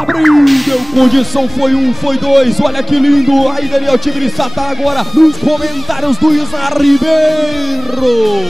Abriu, deu condição, foi um, foi dois, olha que lindo. Aí Daniel Tigre está agora nos comentários do Isa Ribeiro.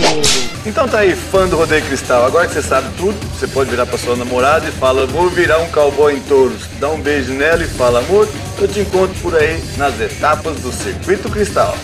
Então tá aí, fã do Rodeio Cristal. Agora que você sabe tudo, você pode virar pra sua namorada e fala: Vou virar um cowboy em touros. Dá um beijo nela e fala: Amor, eu te encontro por aí nas etapas do Circuito Cristal.